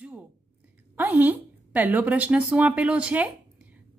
જુઓ, અહીં પહેલો પ્રશ્ન શું આપેલો છે?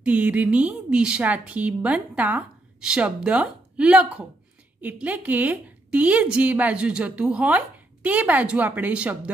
તીરની દિશાથી બનતા શબ્દ લખો. એટલે કે તીર જે બાજુ જતું હોય, તે બાજુ આપણે શબ્દ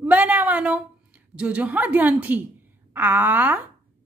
બનાવવાનો. જોજો હા ધ્યાનથી. આ,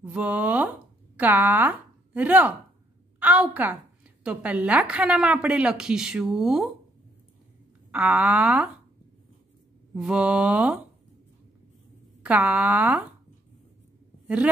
વ, કા, ર. આવકાર. તો પહેલા ખાનામાં આપણે લખીશું, આ, વ કા, ર.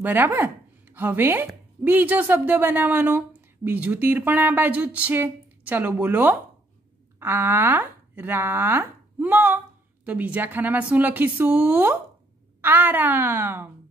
બરાબર? હવે બીજો શબ્દ બનાવવાનો. બીજું તીર પણ આ બાજુ જ છે. ચાલો બોલો. આ, રા, મ. તો બીજા ખાનામાં શું લખીશું? આરામ.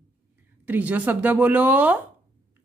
ત્રીજો શબ્દ બોલો.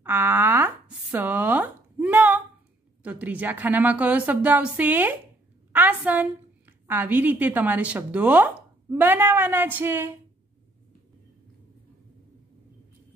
આ, સ, ન. તો ત્રીજા ખાનામાં કયો શબ્દ આવશે? આસન. આવી રીતે તમારે શબ્દો બનાવવાના છે?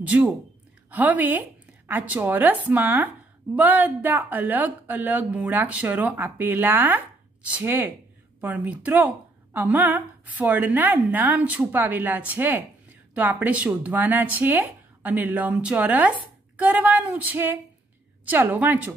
જુઓ, હવે આ ચોરસમાં બધા અલગ અલગ મૂળાક્ષરો આપેલા છે. પણ મિત્રો, આમાં ફળના નામ છુપાવેલા છે. તો આપણે શોધવાના છે અને લંબચોરસ કરવાનું છે. ચલો વાંચો.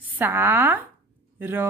સા, ર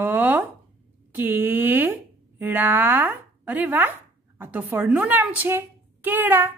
કેળા અરે વાહ! આ તો ફળનું નામ છે, કેળા.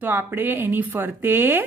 તો આપણે એની ફરતે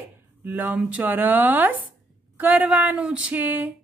લંબચોરસ કરવાનું છે.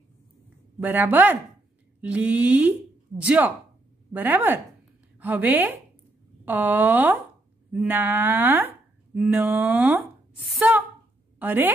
બરાબર? લી જ બરાબર? હવે અ ના ન સ અરે,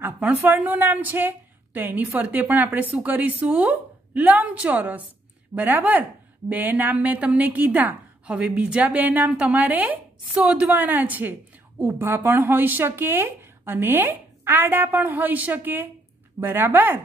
આ પણ ફળનું નામ છે. તો એની ફરતે પણ આપણે શું કરીશું? લંબચોરસ. બરાબર? બે નામ મેં તમને કીધા. હવે બીજા બે નામ તમારે શોધવાના છે. ઊભા પણ હોઈ શકે અને આડા પણ હોઈ શકે. બરાબર?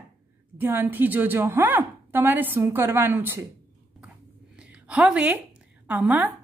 ધ્યાનથી જોજો, હા? તમારે શું કરવાનું છે? હવે આમાં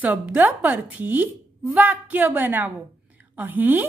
શબ્દ પરથી વાક્ય બનાવો. અહીં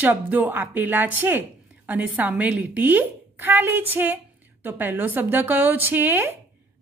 શબ્દો આપેલા છે અને સામે લીટી ખાલી છે. તો પહેલો શબ્દ કયો છે?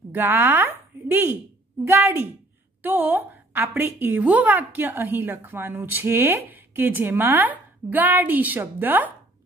ગાડી. ગાડી. તો આપણે એવું વાક્ય અહીં લખવાનું છે કે જેમાં ગાડી શબ્દ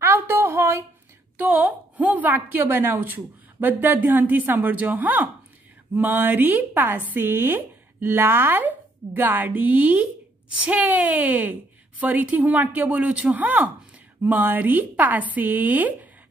આવતો હોય. તો હું વાક્ય બનાવું છું. બધા ધ્યાનથી સાંભળજો, હા? મારી પાસે લાલ ગાડી છે. ફરીથી હું વાક્ય બોલું છું, હા? મારી પાસે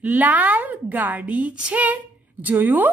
લાલ ગાડી છે. જોયું?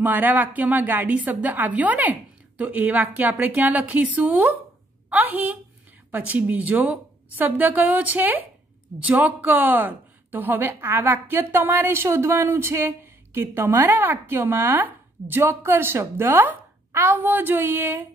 મારા વાક્યમાં ગાડી શબ્દ આવ્યો ને? તો એ વાક્ય આપણે ક્યાં લખીશું? અહીં. પછી બીજો શબ્દ કયો છે? જોકર. તો હવે આ વાક્ય તમારે શોધવાનું છે કે તમારા વાક્યમાં જોકર શબ્દ આવવો જોઈએ.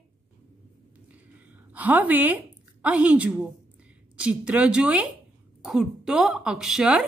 હવે અહીં જુઓ. ચિત્ર જોઈ ખૂટતો અક્ષર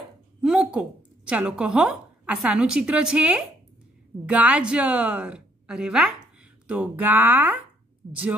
મૂકો. ચાલો કહો, આ શાનું ચિત્ર છે? ગાજર. અરે વાહ! તો ગા, જ,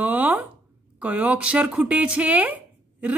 કયો અક્ષર ખૂટે છે? ર.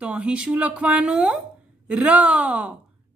તો અહીં શું લખવાનું? ર.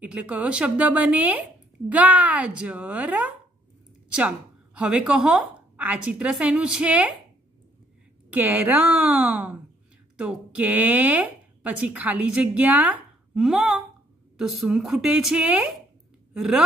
એટલે કયો શબ્દ બને? ગાજર. ચાલો, હવે કહો, આ ચિત્ર શેનું છે? કેરમ. તો કે, પછી ખાલી જગ્યા, મ. તો શું ખૂટે છે? ર.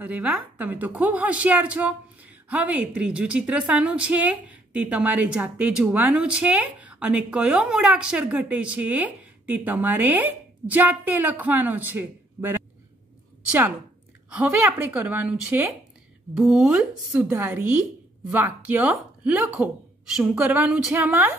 અરે વાહ, તમે તો ખૂબ હોશિયાર છો. હવે ત્રીજું ચિત્ર શાનું છે. તે તમારે જાતે જોવાનું છે અને કયો મૂળાક્ષર ઘટે છે તે તમારે જાતે લખવાનો છે. બરાબર ચાલો, હવે આપણે કરવાનું છે. ભૂલ સુધારી વાક્ય લખો. શું કરવાનું છે આમાં?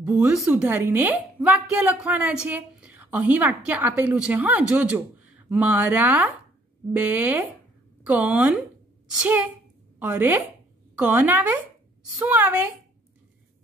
ભૂલ સુધારીને વાક્ય લખવાના છે. અહીં વાક્ય આપેલું છે, હા, જોજો. મારા બે કન છે. અરે, કન આવે? શું આવે?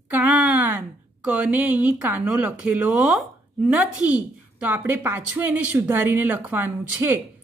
કાન. કને અહીં કાનો લખેલો નથી. તો આપણે પાછું એને સુધારીને લખવાનું છે.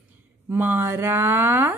મારા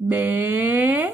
બે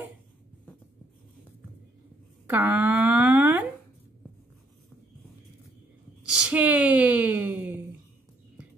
કાન છે.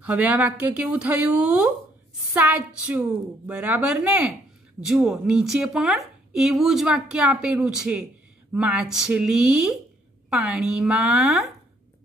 હવે આ વાક્ય કેવું થયું? સાચું, બરાબર ને? જુઓ, નીચે પણ એવું જ વાક્ય આપેલું છે. માછલી પાણીમાં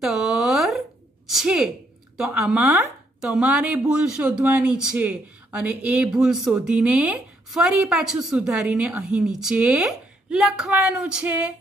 તર છે. તો આમાં તમારે ભૂલ શોધવાની છે અને એ ભૂલ શોધીને ફરી પાછું સુધારીને અહીં નીચે લખવાનું છે.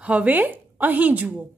હવે અહીં જુઓ.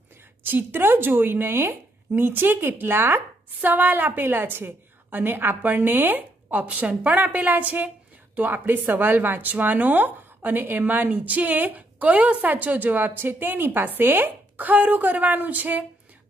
ચિત્ર જોઈને નીચે કેટલાક સવાલ આપેલા છે. અને આપણને ઓપ્શન પણ આપેલા છે. તો આપણે સવાલ વાંચવાનો અને એમાં નીચે કયો સાચો જવાબ છે તેની પાસે ખરું કરવાનું છે.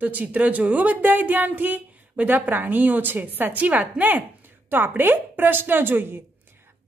તો ચિત્ર જોયું બધાએ ધ્યાનથી? બધા પ્રાણીઓ છે. સાચી વાત ને? તો આપણે પ્રશ્ન જોઈએ.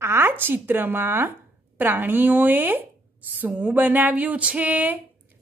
આ ચિત્રમાં પ્રાણીઓએ શું બનાવ્યું છે?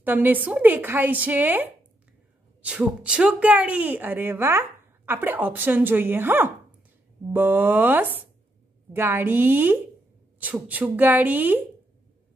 તમને શું દેખાય છે? છુક છુક ગાડી. અરે વાહ! આપણે ઓપ્શન જોઈએ, હા. બસ, ગાડી છુક છુક ગાડી,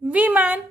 વિમાન.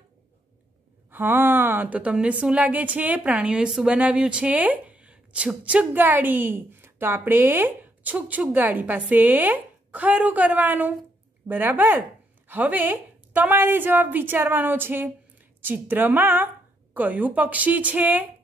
હા, તો તમને શું લાગે છે? પ્રાણીઓએ શું બનાવ્યું છે? છુક છુક ગાડી. તો આપણે છુક છુક ગાડી પાસે ખરું કરવાનું. બરાબર? હવે તમારે જવાબ વિચારવાનો છે. ચિત્રમાં કયું પક્ષી છે?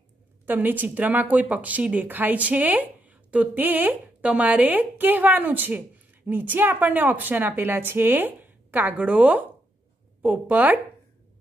તમને ચિત્રમાં કોઈ પક્ષી દેખાય છે? તો તે તમારે કહેવાનું છે. નીચે આપણને ઓપ્શન આપેલા છે કાગડો, પોપટ,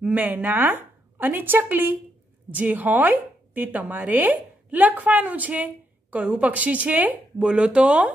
મેના અને ચકલી. જે હોય તે તમારે લખવાનું છે. કયું પક્ષી છે? બોલો તો.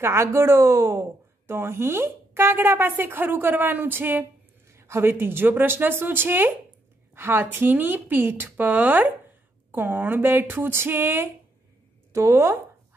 કાગડો. તો અહીં કાગડા પાસે ખરું કરવાનું છે. હવે ત્રીજો પ્રશ્ન શું છે? હાથીની પીઠ પર કોણ બેઠું છે? તો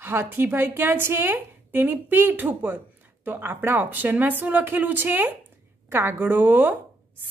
હાથીભાઈ ક્યાં છે? તેની પીઠ ઉપર. તો આપણા ઓપ્શનમાં શું લખેલું છે? કાગડો,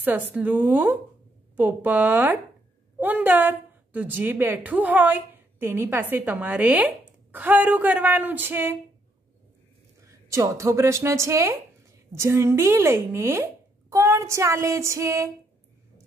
સસલું, પોપટ, ઉંદર. તો જે બેઠું હોય, તેની પાસે તમારે ખરું કરવાનું છે. ચોથો પ્રશ્ન છે, ઝંડી લઈને કોણ ચાલે છે?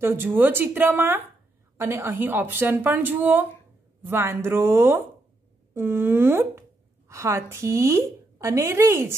તો જુઓ ચિત્રમાં, અને અહીં ઓપ્શન પણ જુઓ. વાંદરો ઊંટ, હાથી અને રીંછ.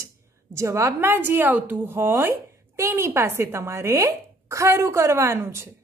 જવાબમાં જે આવતું હોય તેની પાસે તમારે ખરું કરવાનું છે.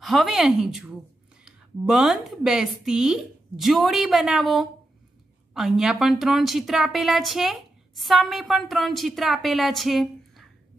હવે અહીં જુઓ. બંધ, બેસતી, જોડી બનાવો. અહીંયા પણ ત્રણ ચિત્ર આપેલા છે, સામે પણ ત્રણ ચિત્ર આપેલા છે.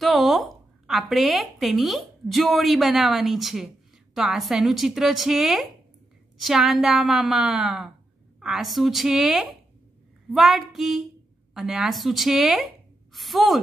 તો આપણે તેની જોડી બનાવવાની છે. તો આ શેનું ચિત્ર છે? ચાંદા મામા. આ શું છે વાડકી અને આ શું છે ફૂલ.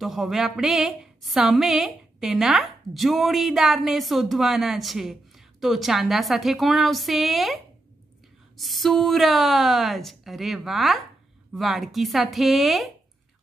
તો હવે આપણે સામે તેના જોડીદારને શોધવાના છે. તો ચાંદા સાથે કોણ આવશે? સૂરજ. અરે વાહ! વાડકી સાથે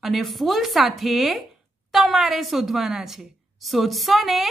અને ફૂલ સાથે તમારે શોધવાના છે. શોધશો ને?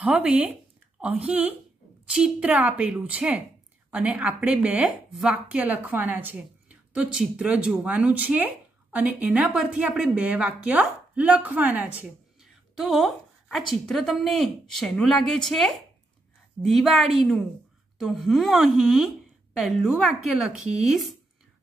હવે અહીં ચિત્ર આપેલું છે અને આપણે બે વાક્ય લખવાના છે. તો ચિત્ર જોવાનું છે અને એના પરથી આપણે બે વાક્ય લખવાના છે. તો આ ચિત્ર તમને શેનું લાગે છે? દિવાળીનું. તો હું અહીં પહેલું વાક્ય લખીશ.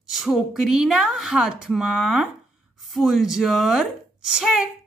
છોકરીના હાથમાં ફૂલઝર છે.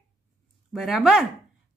બરાબર?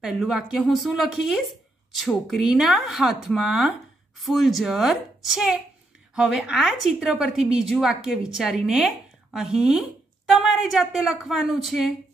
પહેલું વાક્ય હું શું લખીશ? છોકરીના હાથમાં ફૂલઝર છે. હવે આ ચિત્ર પરથી બીજું વાક્ય વિચારીને અહીં તમારે જાતે લખવાનું છે.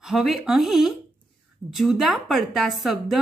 હવે અહીં જુદા પડતા શબ્દ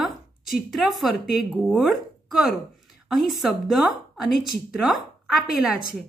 ચિત્ર ફરતે ગોળ કરો. અહીં શબ્દ અને ચિત્ર આપેલા છે.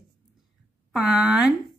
પાન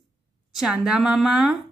ચાંદામામા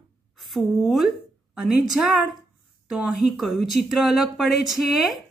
ફૂલ અને ઝાડ. તો અહીં કયું ચિત્ર અલગ પડે છે?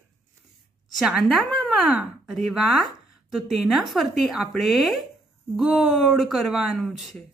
ચાંદામામા અરે વાહ! તો તેના ફરતે આપણે ગોળ કરવાનું છે.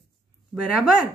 બરાબર?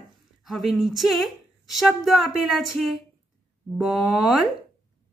હવે નીચે શબ્દો આપેલા છે. બોલ,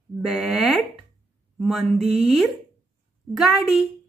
બેટ, મંદિર, ગાડી.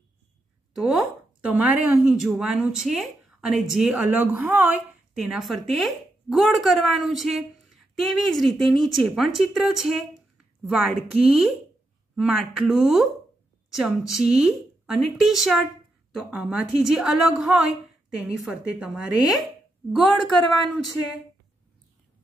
તો તમારે અહીં જોવાનું છે અને જે અલગ હોય તેના ફરતે ગોળ કરવાનું છે. તેવી જ રીતે નીચે પણ ચિત્ર છે. વાડકી, માટલું, ચમચી અને ટી શર્ટ તો આમાંથી જે અલગ હોય તેની ફરતે તમારે ગોળ કરવાનું છે.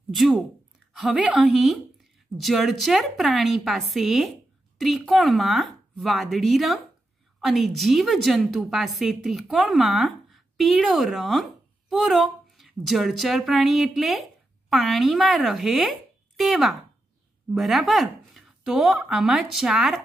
જુઓ, હવે અહીં જળચર પ્રાણી પાસે ત્રિકોણમાં વાદળી રંગ અને જીવજંતુ પાસે ત્રિકોણમાં પીળો રંગ પૂરો. જળચર પ્રાણી એટલે પાણીમાં રહે તેવા. બરાબર? તો આમાં ચાર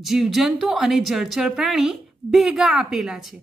જીવજંતુ અને જળચર પ્રાણી ભેગા આપેલા છે.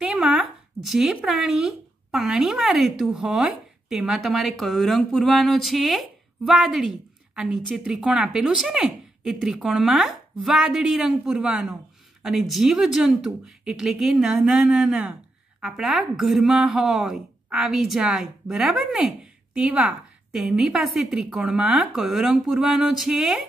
તેમાં જે પ્રાણી પાણીમાં રહેતું હોય, તેમાં તમારે કયો રંગ પૂરવાનો છે? વાદળી. આ નીચે ત્રિકોણ આપેલું છે ને, એ ત્રિકોણમાં વાદળી રંગ પૂરવાનો. અને જીવજંતુ એટલે કે નાના નાના આપણા ઘરમાં હોય, આવી જાય. બરાબર ને? તેવા તેની પાસે ત્રિકોણમાં કયો રંગ પૂરવાનો છે?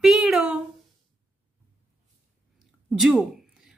પીળો. જુઓ,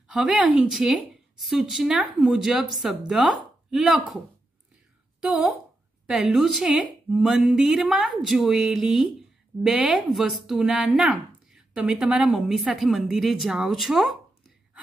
હવે અહીં છે સૂચના મુજબ શબ્દ લખો. તો પહેલું છે મંદિરમાં જોયેલી બે વસ્તુના નામ. તમે તમારા મમ્મી સાથે મંદિરે જાઓ છો?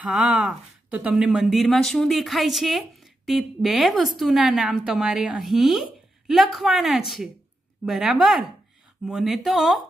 હા, તો તમને મંદિરમાં શું દેખાય છે? તે બે વસ્તુના નામ તમારે અહીં લખવાના છે. બરાબર? મને તો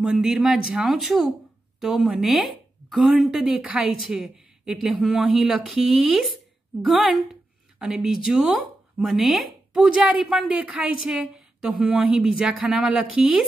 મંદિરમાં જાઉં છું તો મને ઘંટ દેખાય છે. એટલે હું અહીં લખીશ ઘંટ. અને બીજું, મને પૂજારી પણ દેખાય છે. તો હું અહીં બીજા ખાનામાં લખીશ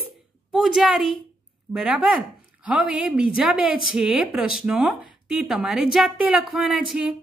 પૂજારી. બરાબર? હવે બીજા બે છે પ્રશ્નો, તે તમારે જાતે લખવાના છે.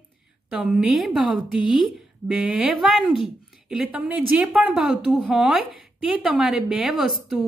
તમને ભાવતી બે વાનગી. એટલે તમને જે પણ ભાવતું હોય તે તમારે બે વસ્તુ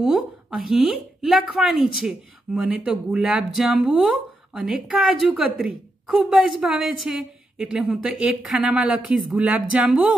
અહીં લખવાની છે. મને તો ગુલાબ જાંબુ અને કાજુ કતરી ખૂબ જ ભાવે છે. એટલે હું તો એક ખાનામાં લખીશ ગુલાબ જાંબુ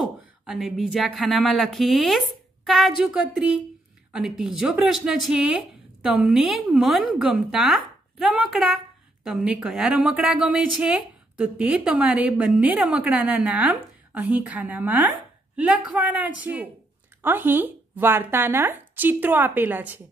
અને બીજા ખાનામાં લખીશ કાજુ કતરી. અને ત્રીજો પ્રશ્ન છે, તમને મન ગમતા રમકડા. તમને કયા રમકડા ગમે છે? તો તે તમારે બંને રમકડાના નામ અહીં ખાનામાં લખવાના છે. અહીં વાર્તાના ચિત્રો આપેલા છે.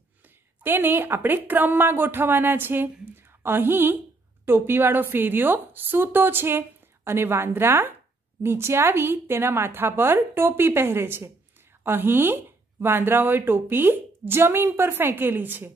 તેને આપણે ક્રમમાં ગોઠવવાના છે. અહીં ટોપીવાળો ફેરિયો સૂતો છે અને વાંદરા નીચે આવી તેના માથા પર ટોપી પહેરે છે. અહીં વાંદરાઓએ ટોપી જમીન પર ફેંકેલી છે.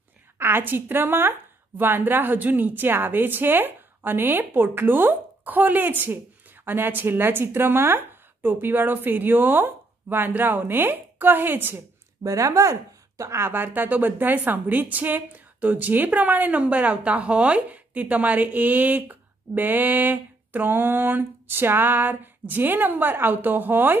આ ચિત્રમાં વાંદરા હજુ નીચે આવે છે અને પોટલું ખોલે છે. અને આ છેલ્લા ચિત્રમાં ટોપીવાળો ફેરિયો વાંદરાઓને કહે છે. બરાબર? તો આ વાર્તા તો બધાએ સાંભળી જ છે. તો જે પ્રમાણે નંબર આવતા હોય, તે તમારે એક, બે, ત્રણ, ચાર જે નંબર આવતો હોય,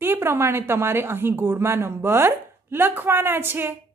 તે પ્રમાણે તમારે અહીં ગોળમાં નંબર લખવાના છે.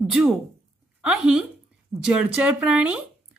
જુઓ, અહીં જળચર પ્રાણી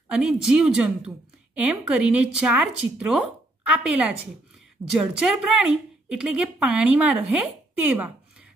અને જીવજંતુ એમ કરીને ચાર ચિત્રો આપેલા છે. જળચર પ્રાણી એટલે કે પાણીમાં રહે તેવા.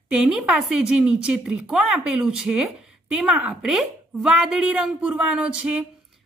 તેની પાસે જે નીચે ત્રિકોણ આપેલું છે, તેમાં આપણે વાદળી રંગ પૂરવાનો છે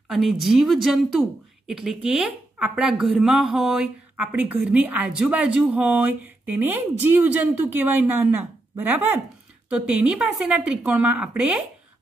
અને જીવજંતુ એટલે કે આપણા ઘરમાં હોય, આપણી ઘરની આજુબાજુ હોય, તેને જીવજંતુ કહેવાય નાના, બરાબર? તો તેની પાસેના ત્રિકોણમાં આપણે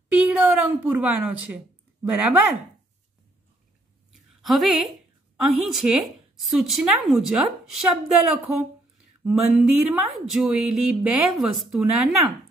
પીળો રંગ પૂરવાનો છે, બરાબર? હવે અહીં છે સૂચના મુજબ શબ્દ લખો. મંદિરમાં જોયેલી બે વસ્તુના નામ.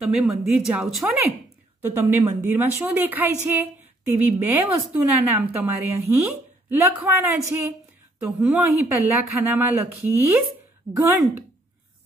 તમે મંદિર જાઓ છો ને, તો તમને મંદિરમાં શું દેખાય છે? તેવી બે વસ્તુના નામ તમારે અહીં લખવાના છે. તો હું અહીં પહેલા ખાનામાં લખીશ ઘંટ.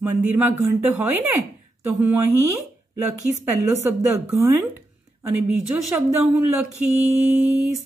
મંદિરમાં ઘંટ હોય ને, તો હું અહીં લખીશ પહેલો શબ્દ ઘંટ અને બીજો શબ્દ હું લખીશ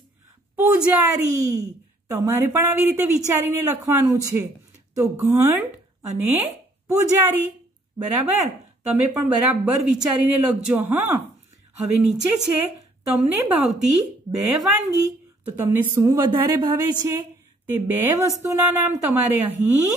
પૂજારી. તમારે પણ આવી રીતે વિચારીને લખવાનું છે. તો ઘંટ અને પૂજારી. બરાબર? તમે પણ બરાબર વિચારીને લખજો, હા? હવે નીચે છે, તમને ભાવતી બે વાનગી. તો તમને શું વધારે ભાવે છે? તે બે વસ્તુના નામ તમારે અહીં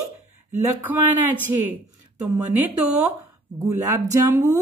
લખવાના છે. તો મને તો ગુલાબજાંબુ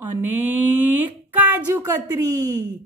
અને કાજુ કતરી.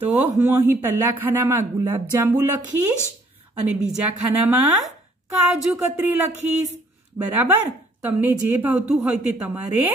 તો હું અહીં પહેલા ખાનામાં ગુલાબ જાંબુ લખીશ અને બીજા ખાનામાં કાજુ કતરી લખીશ. બરાબર? તમને જે ભાવતું હોય તે તમારે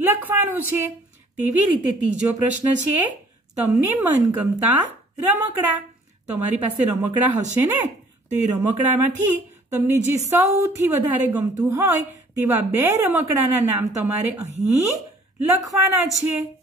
લખવાનું છે. તેવી રીતે ત્રીજો પ્રશ્ન છે, તમને મનગમતા રમકડા. તમારી પાસે રમકડા હશે ને? તો એ રમકડામાંથી તમને જે સૌથી વધારે ગમતું હોય તેવા બે રમકડાના નામ તમારે અહીં લખવાના છે.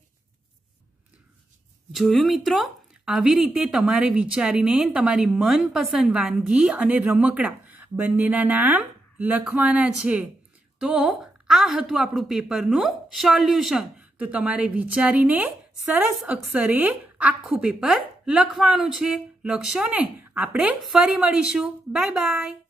જોયું મિત્રો? આવી રીતે તમારે વિચારીને તમારી મનપસંદ વાનગી અને રમકડા બંનેના નામ લખવાના છે. તો આ હતું આપણું પેપરનું સોલ્યુશન. તો તમારે વિચારીને સરસ અક્ષરે આખું પેપર લખવાનું છે. લખશો ને? આપણે ફરી મળીશું. Bye bye.